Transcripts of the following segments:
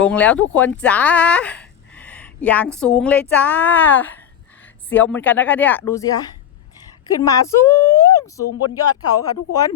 ลงแล้วทุกคนจ้า อย่างสูงเลยจ้า เสียวเหมือนกันนะคะเนี่ย ดูสิคะ ขึ้นมาสูง สูงบนยอดเขาค่ะทุกคน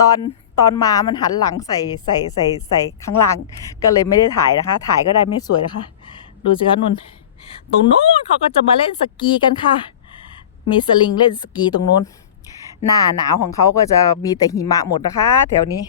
ตอนตอนมามันหันหลังใส่ใส่ใส่ใส่ข้างล่าง ก็เลยไม่ได้ถ่ายนะคะ ถ่ายก็ได้ไม่สวยนะคะ ดูสิคะนุ่น ตรงโน้นเขาก็จะมาเล่นสกีกันค่ะ มีสลิงเล่นสกีตรงโน้น หน้าหนาวของเขาก็จะมีแต่หิมะหมดนะคะ แถวนี้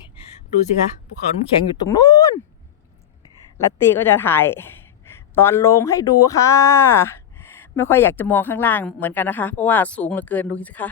ดูสิคะภูเขาน้ำแข็งอยู่ตรงนู้นลัตตีก็จะถ่าย ตอนลงให้ดูค่ะ ไม่ค่อยอยากจะมองข้างล่างเหมือนกันนะคะ เพราะว่าสูงเหลือเกินดูสิคะ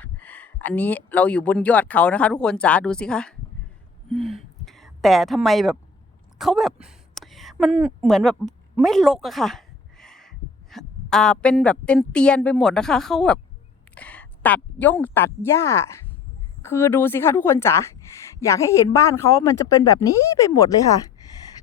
อันนี้เราอยู่บนยอดเขานะคะ ทุกคนจ๋าดูสิคะแต่ทำไมแบบเขาแบบ มันเหมือนแบบไม่ลกอะค่ะ อ่าเป็นแบบเตียนๆไปหมดนะคะเขาแบบ ตัดย่งตัดหญ้า คือดูสิคะทุกคนจ๋าอยากให้เห็นบ้านเขามันจะเป็นแบบนี้ไปหมดเลยค่ะ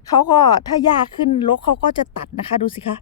เขาก็ถ้าหญ้าขึ้นรกเขาก็จะตัดนะคะ ดูสิคะ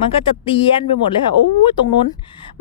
มันก็จะเตียนไปหมดเลยค่ะโอ้ตรงนู้น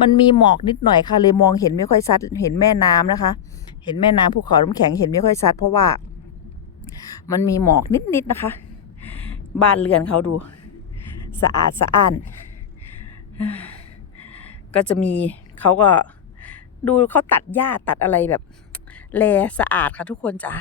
มันมีหมอกนิดหน่อยค่ะ เลยมองเห็นไม่ค่อยชัดเห็นแม่น้ำนะคะ เห็นแม่น้ำภูเขาน้ำแข็งเห็นไม่ค่อยชัดเพราะว่า มันมีหมอกนิดๆนะคะ บ้านเรือนเขาดู สะอาดสะอ้านก็จะมีเขาก็ ดูเขาตัดหญ้าตัดอะไรแบบ แลสะอาดค่ะทุกคนจ้ะ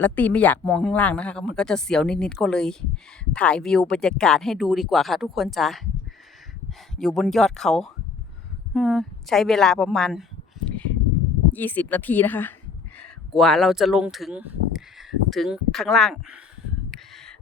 แล้วตีไม่อยากมองข้างล่างนะคะ มันก็จะเสียวนิดๆก็เลย ถ่ายวิวบรรยากาศให้ดูดีกว่าค่ะ ทุกคนจ้ะอยู่บนยอดเขาใช้เวลาประมาณยี่สิบนาทีนะคะ กว่าเราจะลงถึงถึงข้างล่าง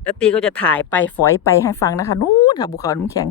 แล้วตีก็จะถ่ายไปฝอยไปให้ฟังนะคะ นู้นค่ะภูเขาน้ำแข็ง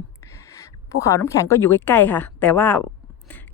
ภูเขาน้ำแข็งก็อยู่ใกล้ๆค่ะ แต่ว่า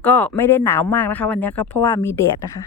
ก็ไม่ได้หนาวมากนะคะ วันนี้ก็เพราะว่ามีแดดนะคะ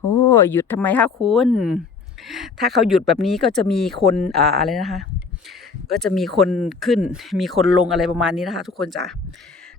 โอ้หยุดทำไมคะคุณ ถ้าเขาหยุดแบบนี้ก็จะมีคนอ่าอะไรนะคะ ก็จะมีคนขึ้น มีคนลงอะไรประมาณนี้นะคะ ทุกคนจ้ะ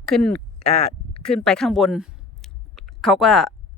ขึ้นอ่าขึ้นไปข้างบน เขาก็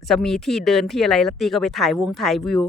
จะมีที่เดินที่อะไรแล้วตีก็ไปถ่ายวงถ่ายวิว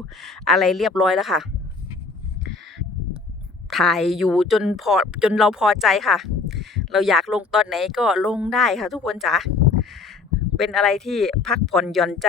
อะไรเรียบร้อยแล้วค่ะ ถ่ายอยู่จนพอจนเราพอใจค่ะ เราอยากลงตอนไหนก็ลงได้ค่ะ ทุกคนจ๋า เป็นอะไรที่พักผ่อนหย่อนใจ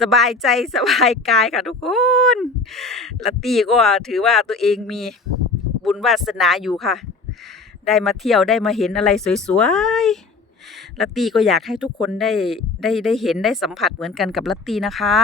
สบายใจสบายกายค่ะทุกคนลัตตี้ก็ถือว่าตัวเองมีบุญวาสนาอยู่ค่ะ ได้มาเที่ยวได้มาเห็นอะไรสวยๆลัตตี้ก็อยากให้ทุกคนได้ได้ได้เห็นได้สัมผัสเหมือนกันกับลัตตี้นะคะ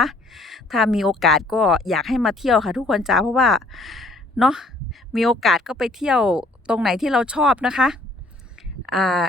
ถ้ามีโอกาสก็อยากให้มาเที่ยวค่ะ ทุกคนจ้าเพราะว่าเนาะมีโอกาสก็ไปเที่ยวตรงไหนที่เราชอบนะคะ อ่า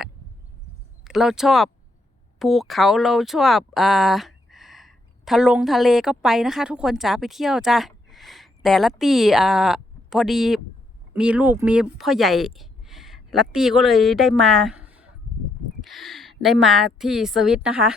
เราชอบ ภูเขาเราชอบอ่าทะลงทะเลก็ไปนะคะ ทุกคนจ๋าไปเที่ยวจ้ะแต่ลัตตี้อ่าพอดีมีลูกมีพ่อใหญ่ลัตตี้ก็เลยได้มา ได้มาที่สวิตนะคะ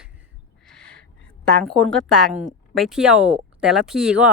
ต่างคนก็ต่างไปเที่ยว แต่ละที่ก็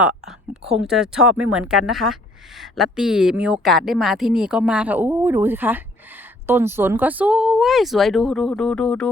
คงจะชอบไม่เหมือนกันนะคะลัตตี้มีโอกาสได้มาที่นี่ก็มาค่ะอู้ดูสิคะ ต้นสนก็สวยสวยดูดูดูดูดู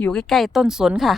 อยู่ใกล้ๆต้นสนค่ะ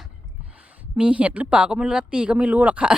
มีเห็ดหรือเปล่าก็ไม่รู้ตีก็ไม่รู้หรอกค่ะ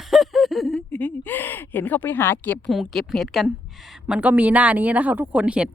เห็นเขาไปหาเก็บหูเก็บเห็ดกัน มันก็มีหน้านี้นะคะ ทุกคนเห็ด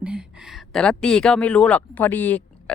แต่ลัตตี้ก็ไม่รู้หรอก พอดี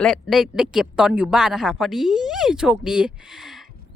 และได้ได้เก็บตอนอยู่บ้านนะคะ พอดีโชคดี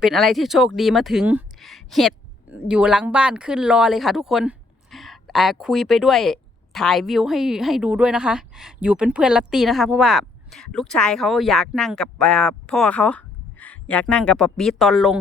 เป็นอะไรที่โชคดีมาถึง เห็ดอยู่หลังบ้านขึ้นรอเลยค่ะ ทุกคนคุยไปด้วยถ่ายวิวให้ให้ดูด้วยนะคะ อยู่เป็นเพื่อนลัตตี้นะคะ เพราะว่า ลูกชายเขาอยากนั่งกับพ่อเขา อยากนั่งกับปะปี๊ดตอนลง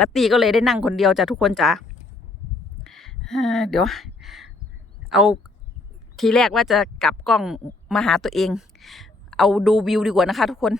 ลัตตี้ก็เลยได้นั่งคนเดียวจ้ะทุกคนจ้ะอ่าเดี๋ยว เอาทีแรกว่าจะกลับกล้องมาหาตัวเอง เอาดูวิวดีกว่านะคะ ทุกคน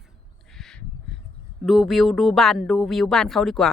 ดูวิวดูบ้านดูวิวบ้านเขาดีกว่า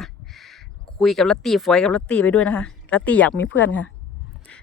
คุยกับลัตตี้ฝอยกับลัตตี้ไปด้วยนะคะลัตตี้อยากมีเพื่อนค่ะ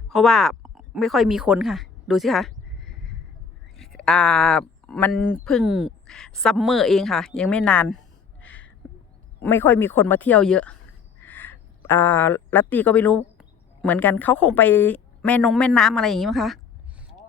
เพราะว่าไม่ค่อยมีคนค่ะ ดูสิคะ อ่า มันเพิ่งซัมเมอร์เองค่ะ ยังไม่นาน ไม่ค่อยมีคนมาเที่ยวเยอะอ่าลัตตี้ก็ไม่รู้เหมือนกันเขาคงไปแม่นงแม่น้ำอะไรอย่างนี้มั้งคะ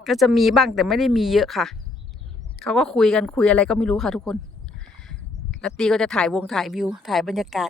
ก็จะมีบ้างแต่ไม่ได้มีเยอะค่ะเขาก็คุยกันคุยอะไรก็ไม่รู้ค่ะ ทุกคนลัตตี้ก็จะถ่ายวงถ่ายวิว ถ่ายบรรยากาศ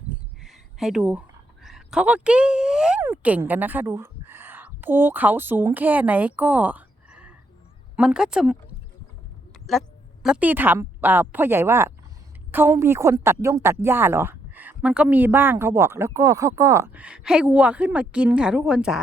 ให้ดูเขาก็เก่งเก่งกันนะคะ ดูภูเขาสูงแค่ไหนก็ มันก็จะ แล้วลัตตี้ถามพ่อใหญ่ว่าเขามีคนตัดย่งตัดหญ้าเหรอ มันก็มีบ้างเขาบอก แล้วก็เขาก็ให้วัวขึ้นมากินค่ะ ทุกคนจ๋า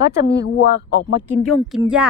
ก็จะมีวัวออกมากินย่งกินหญ้า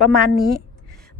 ประมาณนี้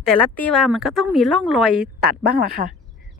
แต่ละตีว่ามันก็ต้องมีร่องรอยตัดบ้างล่ะค่ะ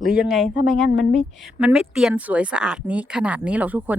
หรือยังไงถ้าไม่งั้นมันไม่มันไม่เตียนสวยสะอาดนี้ขนาดนี้หรอกทุกคน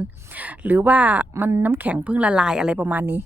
หรือว่ามันน้ำแข็งเพิ่งละลายอะไรประมาณนี้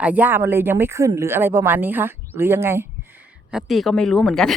อ่าหญ้ามันเลยยังไม่ขึ้นหรืออะไรประมาณนี้คะหรือยังไง ลัตตีก็ไม่รู้เหมือนกัน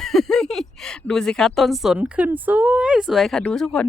ดูสิคะต้นสนขึ้นสวยสวยค่ะดูทุกคน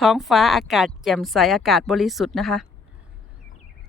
ท้องฟ้าอากาศแจ่มใสอากาศบริสุทธิ์นะคะ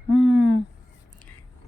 อืม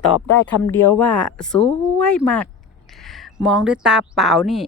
ตอบได้คำเดียวว่า สวยมาก มองด้วยตาเปล่านี่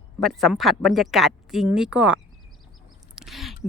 สัมผัสบรรยากาศจริงนี่ก็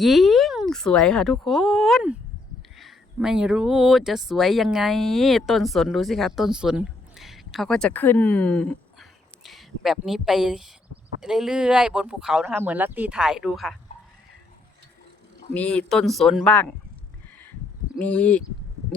ยิ่งสวยค่ะทุกคน ไม่รู้จะสวยยังไง ต้นสนดูสิคะต้นสนเขาก็จะขึ้น แบบนี้ไปเรื่อยๆ บนภูเขานะคะ เหมือนลัตตี้ถ่ายดูค่ะ มีต้นสนบ้าง มี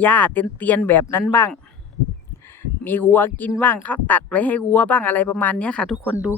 หญ้าเตียนๆแบบนั้นบ้าง มีวัวกินบ้างเขาตัดไว้ให้วัวบ้างอะไรประมาณนี้ค่ะ ทุกคนดู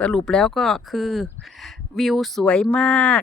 สรุปแล้วก็คือวิวสวยมาก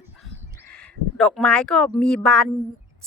ดอกไม้ก็มีบาน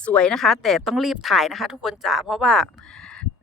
สวยนะคะ แต่ต้องรีบถ่ายนะคะ ทุกคนจ๋าเพราะว่า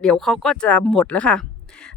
เดี๋ยวเขาก็จะหมดแล้วค่ะ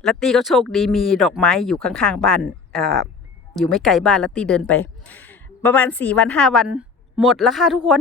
ลัตตี้ก็โชคดีมีดอกไม้อยู่ข้างๆบ้านออยู่ไม่ไกลบ้านลัตตี้เดินไป ประมาณสี่วันห้าวันหมดแล้วค่ะทุกคน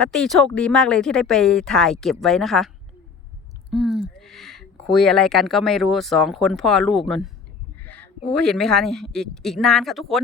ลัตตี้โชคดีมากเลยที่ได้ไปถ่ายเก็บไว้นะคะ อืม คุยอะไรกันก็ไม่รู้สองคนพ่อลูกนนโอ้เห็นไหมคะนี่ อีกอีกนานค่ะทุกคน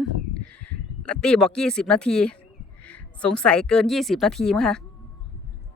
ลัตตี้บอกยี่สิบนาที สงสัยเกินยี่สิบนาทีมั้งคะ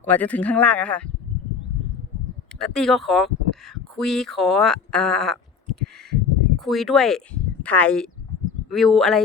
กว่าจะถึงข้างล่างอะค่ะลัตตี้ก็ขอ คุยขออ่าคุยด้วยถ่ายวิวอะไร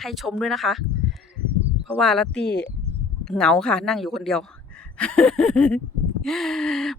ให้ชมด้วยนะคะ เพราะว่าลัตตี้เหงาค่ะ นั่งอยู่คนเดียว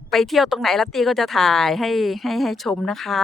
ไปเที่ยวตรงไหนลัตตี้ก็จะถ่ายให้ให้ให้ชมนะคะ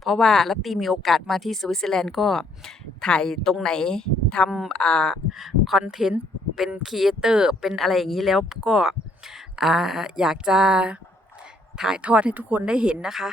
เพราะว่าลัตตี้มีโอกาสมาที่สวิตเซอร์แลนด์ก็ถ่ายตรงไหนทำอ่าคอนเทนต์เป็นครีเอเตอร์เป็นอะไรอย่างนี้แล้วก็อ่าอยากจะ ถ่ายทอดให้ทุกคนได้เห็นนะคะ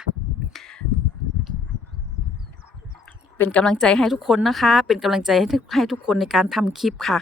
เป็นกำลังใจให้ทุกคนนะคะ เป็นกำลังใจให้ทุกให้ทุกคนในการทำคลิปค่ะ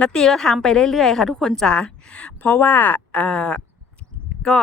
ลัตตี้ก็ทำไปเรื่อยๆค่ะ ทุกคนจ๋าเพราะว่าอ่าก็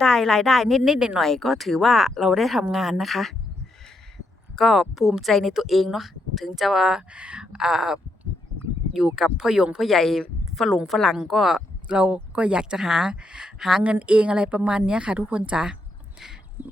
ได้รายได้นิดๆหน่อยๆก็ถือว่าเราได้ทำงานนะคะ ก็ภูมิใจในตัวเองเนาะถึงจะว่าอ่าอยู่กับพ่อยงพ่อใหญ่ฝรั่งฝรั่งก็ เราก็อยากจะหาหาเงินเองอะไรประมาณเนี้ยค่ะทุกคนจ๋า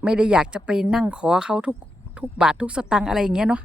ไม่ได้อยากจะไปนั่งขอเขาทุกทุกบาททุกสตังค์อะไรอย่างเงี้ยเนาะ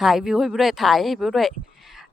ถ่ายวิวให้ไปด้วยถ่ายให้ไปด้วย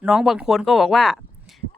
น้องบางคนก็บอกว่า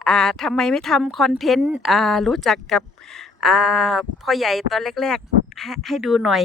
อ่าทำไมไม่ทำคอนเทนต์อ่ารู้จักกับอ่าพ่อใหญ่ตอนแรกๆให้ให้ดูหน่อย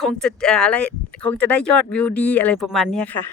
คงจะอะไรคงจะได้ยอดวิวดีอะไรประมาณเนี้ยค่ะ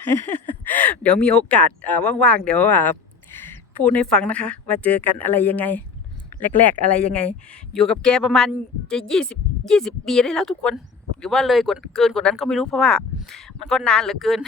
เดี๋ยวมีโอกาสว่างๆเดี๋ยวอ่า พูดให้ฟังนะคะ ว่าเจอกันอะไรยังไง แรก ๆ อะไรยังไง อยู่กับแกประมาณจะยี่สิบยี่สิบปีได้แล้วทุกคน หรือว่าเลยกว่าเกินกว่านั้นก็ไม่รู้เพราะว่า มันก็นานเหลือเกิน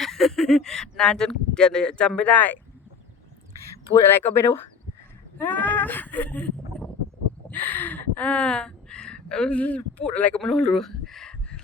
นานจนจะจำไม่ได้ พูดอะไรก็ไม่รู้พูดอะไรก็ไม่รู้หรือ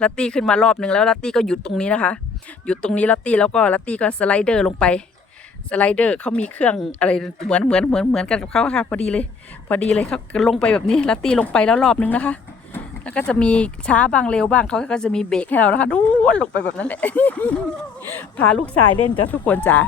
ลัตตี้ขึ้นมารอบหนึ่งแล้วลัตตี้ก็หยุดตรงนี้นะคะ หยุดตรงนี้ลัตตี้แล้วก็ลัตตี้ก็สไลเดอร์ลงไป สไลเดอร์เขามีเครื่องอะไรเหมือนเหมือนเหมือนเหมือนกันกับเขาค่ะ พอดีเลย พอดีเลยเขาลงไปแบบนี้ลัตตี้ลงไปแล้วรอบนึงนะคะ แล้วก็จะมีช้าบ้างเร็วบ้างเขาก็จะมีเบรกให้เรานะคะดูวนลงไปแบบนั้นแหละพาลูกชายเล่นจ้ะทุกคนจ้ะ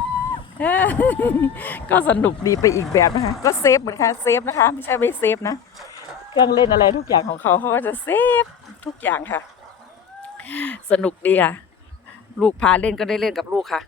ก็สนุกดีไปอีกแบบนะคะ ก็เซฟเหมือนกันเซฟนะคะ ไม่ใช่ไม่เซฟนะเครื่องเล่นอะไรทุกอย่างของเขาเขาก็จะเซฟทุกอย่างค่ะ สนุกดีค่ะ ลูกพาเล่นก็ได้เล่นกับลูกค่ะ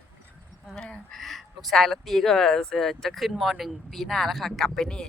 ลูกชายลัตตีก็จะขึ้นมหนึ่งปีหน้าแล้วค่ะ กลับไปนี่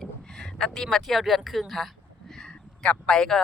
ลัตตีมาเที่ยวเดือนครึ่งค่ะ กลับไปก็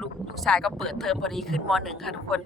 ลูกลูกชายก็เปิดเทอมพอดีขึ้นมหนึ่งค่ะทุกคน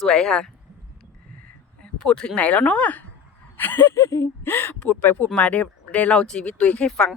สวยค่ะ พูดถึงไหนแล้วเนาะพูดไปพูดมาได้ได้เล่าชีวิตตัวเองให้ฟัง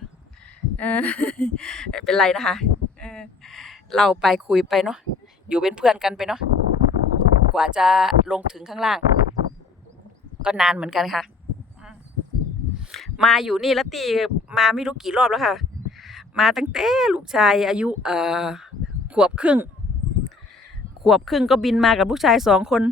เออไม่เป็นไรนะคะเออเล่าไปคุยไปเนาะอยู่เป็นเพื่อนกันไปเนาะกว่าจะลงถึงข้างล่าง ก็นานเหมือนกันค่ะ มาอยู่นี่แล้วตีมาไม่รู้กี่รอบแล้วค่ะ มาตั้งแต่ลูกชายอายุ เอ่อขวบครึ่ง ขวบครึ่งก็บินมากับลูกชายสองคน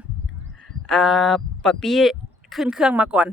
เอ่อปะปี้ขึ้นเครื่องมาก่อน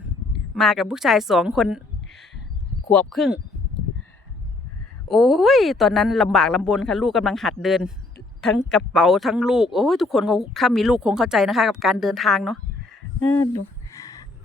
มากับลูกชายสองคน ขวบครึ่ง โอ้ย ตอนนั้นลำบากลำบนค่ะลูกกำลังหัดเดิน ทั้งกระเป๋าทั้งลูก โอ้ยทุกคนเขาถ้ามีลูกคงเข้าใจนะคะ กับการเดินทางเนาะดู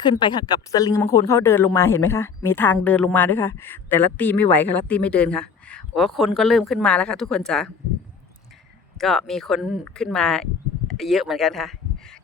ขึ้นไปค่ะกับสลิงบางคนเขาเดินลงมาเห็นไหมคะมีทางเดินลงมาด้วยค่ะ แต่ละตีไม่ไหวค่ะละตีไม่เดินค่ะโอ้คนก็เริ่มขึ้นมาแล้วค่ะ ทุกคนจ้ะก็มีคนขึ้นมาเยอะเหมือนกันค่ะ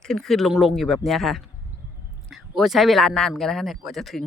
ขึ้นขึ้นลงลงอยู่แบบเนี้ยค่ะโอ้ใช้เวลานานเหมือนกันนะคะเนี่ยกว่าจะถึง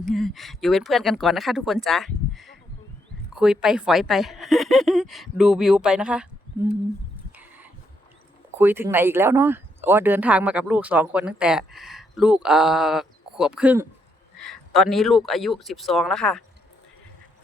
อยู่เป็นเพื่อนกันก่อนนะคะ ทุกคนจ้ะคุยไปฝอยไป ดูวิวไปนะคะคุยถึงไหนอีกแล้วเนาะโอ้เดินทางมากับลูกสองคนตั้งแต่ลูกเอ่อ วบครึ่ง ตอนนี้ลูกอายุสิบสองแล้วค่ะ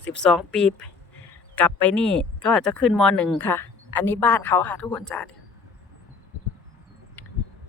สิบสองปี กลับไปนี่ก็จะขึ้นมหนึ่งค่ะ อันนี้บ้านเขาค่ะ ทุกคนจ้า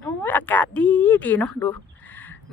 โอ้ยอากาศดีดีเนาะดู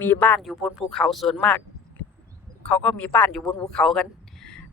มีบ้านอยู่บนภูเขาส่วนมาก เขาก็มีบ้านอยู่บนภูเขากัน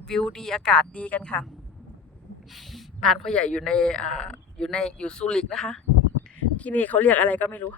วิวดีอากาศดีกันค่ะบ้านพ่อใหญ่อยู่ในอ่าอยู่ในอยู่ซูริกนะคะ ที่นี่เขาเรียกอะไรก็ไม่รู้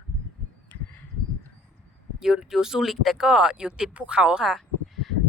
อยู่อยู่ซูริก แต่ก็อยู่ติดภูเขาค่ะ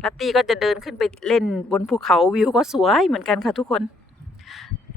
ลัตตี้ก็จะเดินขึ้นไปเล่นบนภูเขาวิวก็สวยเหมือนกันค่ะทุกคน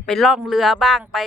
ไปล่องเรือบ้างไป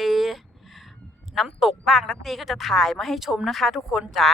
น้ำตกบ้างลัตตี้ก็จะถ่ายมาให้ชมนะคะ ทุกคนจ๋า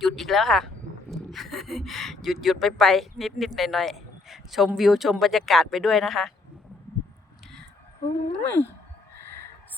หยุดอีกแล้วค่ะ หยุดหยุดไปไปนิดนิดหน่อยหน่อยชมวิวชมบรรยากาศไปด้วยนะคะ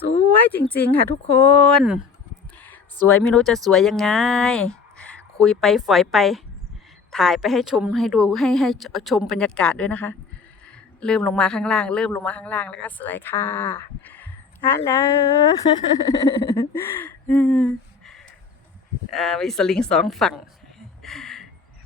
สวยจริง ๆ ค่ะทุกคน สวยไม่รู้จะสวยยังไง คุยไปฝอยไป ถ่ายไปให้ชมให้ดูให้ให้ชมบรรยากาศด้วยนะคะ เริ่มลงมาข้างล่าง เริ่มลงมาข้างล่างแล้วก็สวยค่ะฮัลโหลอ่ามีสลิงสองฝั่ง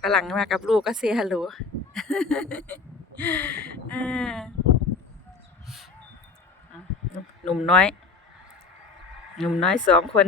ฝรั่งมากับลูกก็เซฮัลโหลหนุ่มน้อย หนุ่มน้อยสองคน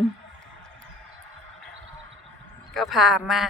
ก็พามา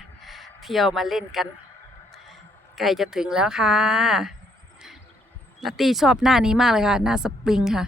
เที่ยวมาเล่นกัน ใกล้จะถึงแล้วค่ะนัตตี้ชอบหน้านี้มากเลยค่ะ หน้าสปริงค่ะ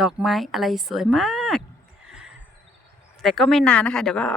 ดอกไม้อะไรสวยมาก แต่ก็ไม่นานนะคะ เดี๋ยวก็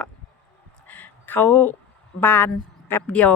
เขาบานแป๊บเดียว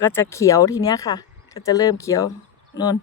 ก็จะเขียวทีเนี้ยค่ะ ก็จะเริ่มเขียวนน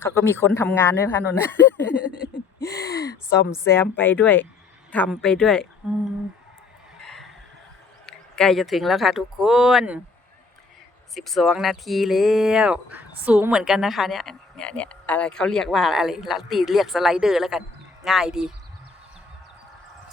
เขาก็มีคนทำงานด้วยนะคะนนซ่อมแซมไปด้วยทำไปด้วย อืม ใกล้จะถึงแล้วค่ะทุกคนสิบสองนาทีแล้ว สูงเหมือนกันนะคะเนี่ยเนี่ยเนี่ยอะไรเขาเรียกว่าอะไรลาตีเรียกสไลเดอร์แล้วกัน ง่ายดี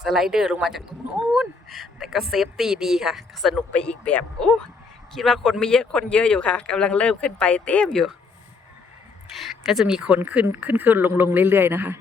สไลเดอร์ลงมาจากตรงนู้น แต่ก็เซฟตี้ดีค่ะ สนุกไปอีกแบบ โอ้คิดว่าคนไม่เยอะคนเยอะอยู่ค่ะกำลังเริ่มขึ้นไปเต็มอยู่ ก็จะมีคนขึ้นขึ้นขึ้นลงลงเรื่อยๆนะคะ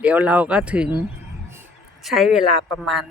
เดี๋ยวเราก็ถึงใช้เวลาประมาณ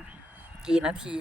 กี่นาที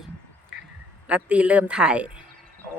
ลัตตีเริ่มถ่าย โอ้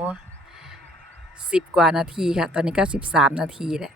สิบกว่านาทีค่ะ ตอนนี้ก็สิบสามนาทีแหละ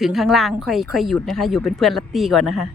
ถึงข้างล่างค่อยค่อยหยุดนะคะ อยู่เป็นเพื่อนลัตตี้ก่อนนะคะ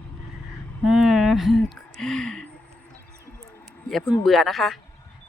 อย่าเพิ่งเบื่อนะคะ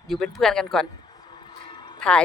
อยู่เป็นเพื่อนกันก่อน ถ่าย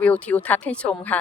วิวทิวทัศน์ให้ชมค่ะ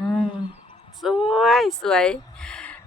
อืม สวยสวย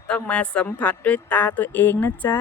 ต้องมาสัมผัสด้วยตาตัวเองนะจ๊ะ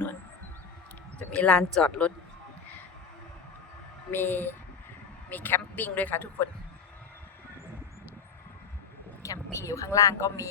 นวลจะมีลานจอดรถ มีมีแคมปิ้งด้วยค่ะทุกคน แคมปิ้งอยู่ข้างล่างก็มี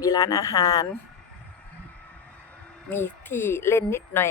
มีร้านอาหาร มีที่เล่นนิดหน่อย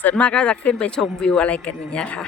ส่วนมากก็จะขึ้นไปชมวิวอะไรกันอย่างเงี้ยค่ะ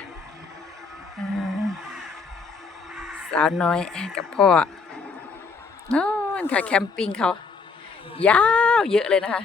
สาวน้อยกับพ่อนู่นค่ะแคมปิ้งเขา ยาวเยอะเลยนะคะ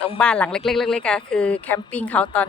ตรงบ้านหลังเล็กๆเล็กๆอะคือแคมปิ้งเขาตอน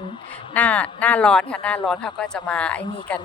หน้าหน้าร้อนค่ะหน้าร้อนเขาก็จะมาไอ้นี่กัน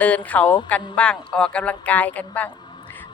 เดินเขากันบ้าง ออกกำลังกายกันบ้าง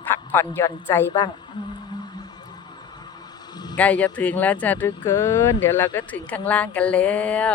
พักผ่อนหย่อนใจบ้างใกล้จะถึงแล้วจ้ะทุกคนเดี๋ยวเราก็ถึงข้างล่างกันแล้ว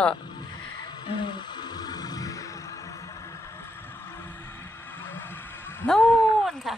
นู่นค่ะ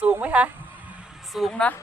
สูงไหมคะ สูงเนาะ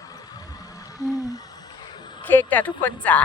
จ้ะทุกคนจ้า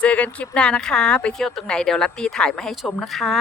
เจอกันคลิปหน้านะคะ ไปเที่ยวตรงไหนเดี๋ยวลัตตี้ถ่ายมาให้ชมนะคะ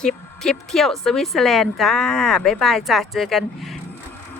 คลิปทริปเที่ยวสวิตเซอร์แลนด์จ้าบ๊ายบายจ้าเจอกัน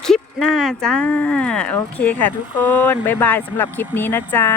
คลิปหน้าจ้า โอเคค่ะทุกคนบ๊ายบายสำหรับคลิปนี้นะจ้า